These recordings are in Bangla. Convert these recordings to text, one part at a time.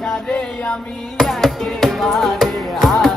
কারে আমি একেবারে আর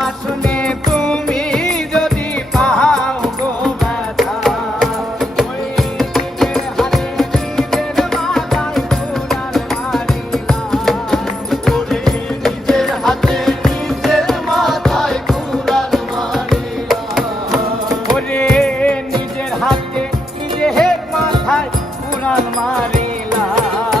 প্রাণ মারিলাম।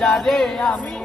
যারে আমি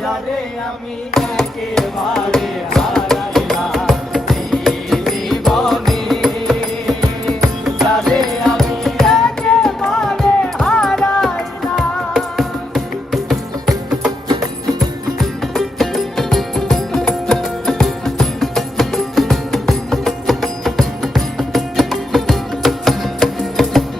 যারে আমি একেবারে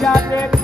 Jack.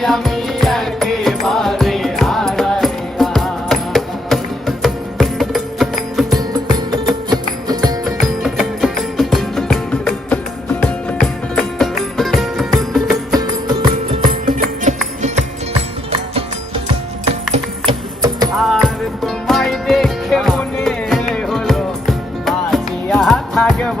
থাকব।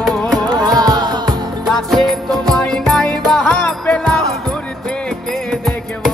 কাছে তোমায় নাই বাহা পেলাম, দূর থেকে দেখব।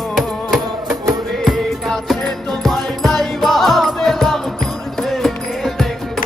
ওরে কাছে তোমায় নাই বাহা পেলাম, দূর থেকে দেখব।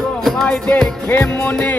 তোমায় দেখে মনে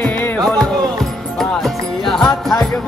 হলো, বাঁচিয়া থাকব।